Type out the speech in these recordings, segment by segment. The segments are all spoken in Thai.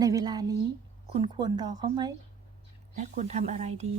ในเวลานี้คุณควรรอเขาไหม และควรทำอะไรดี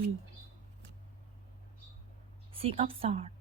Six of Swords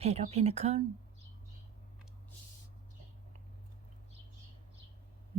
Page of Pentacles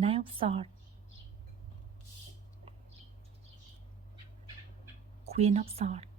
Nine of Swords Queen of Swords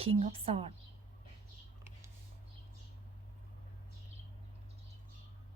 King of Swords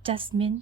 Jasmine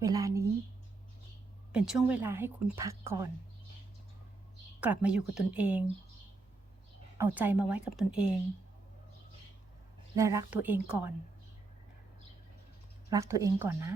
เวลานี้เป็นช่วงเวลาให้คุณพักก่อน กลับมาอยู่กับตนเอง เอาใจมาไว้กับตนเอง และรักตัวเองก่อน รักตัวเองก่อนนะ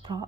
เพราะ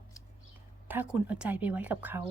ถ้าคุณเอาใจไปไว้กับเขา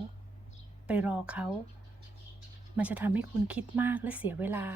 ไปรอเขา มันจะทำให้คุณคิดมากและเสียเวลา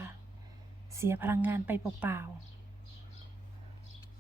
เสียพลังงานไปเปล่า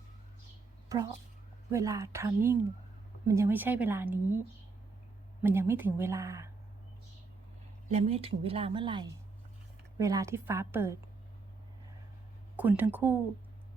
ๆ เพราะเวลาทามมิ่งมันยังไม่ใช่เวลานี้ มันยังไม่ถึงเวลา และเมื่อถึงเวลาเมื่อไหร่ เวลาที่ฟ้าเปิด คุณทั้งคู่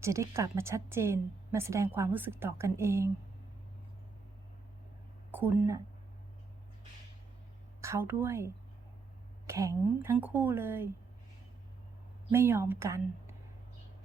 จะได้กลับมาชัดเจนมาแสดงความรู้สึกต่อกันเอง คุณน่ะเขาด้วย แข็งทั้งคู่เลย ไม่ยอมกัน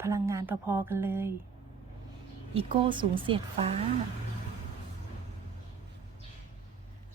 พลังงานพอๆกันเลย อีโก้สูงเสียดฟ้า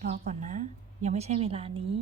รอก่อนนะ ยังไม่ใช่เวลานี้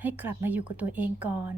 ให้กลับมาอยู่กับตัวเองก่อน